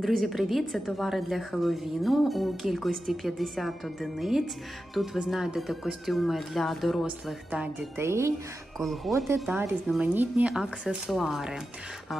Друзі, привіт! Це товари для Хеллоуіну у кількості 50 одиниць. Тут ви знайдете костюми для дорослих та дітей, колготи та різноманітні аксесуари.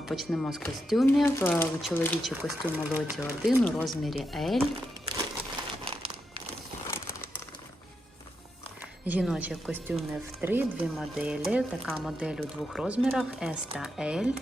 Почнемо з костюмів. Е, Чоловічі костюми лоті 1 у розмірі L. Жіночих костюмів 3, дві моделі. Така модель у двох розмірах S та L.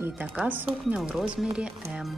І така сукня у розмірі М.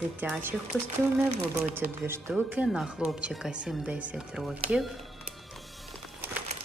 Дитячих костюмів лоті дві штуки на хлопчика 7-10 років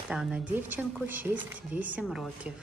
та на дівчинку 6-8 років.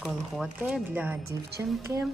Колготи для дівчинки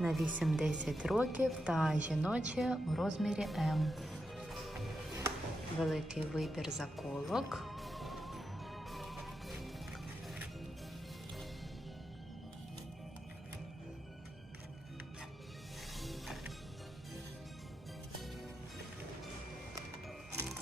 на 8-10 років та жіночі у розмірі М. Великий вибір заколок.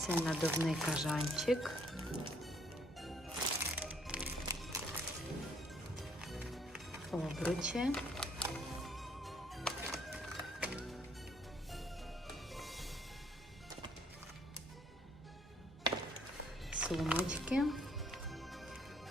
Це надувний кажанчик. Обручі. Сумочки.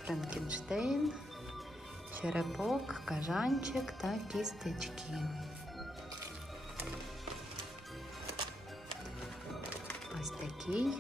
Франкенштейн, черепок, кажанчик та кістечки. Такий.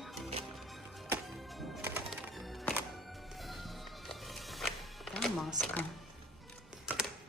Та маска.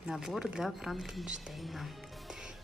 Набор для Франкенштейна.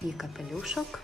І капелюшок.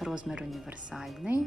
Розмір універсальний.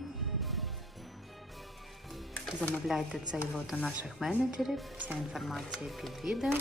Замовляйте цей лот у наших менеджерів. Вся інформація під відео.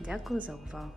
Дякую за увагу.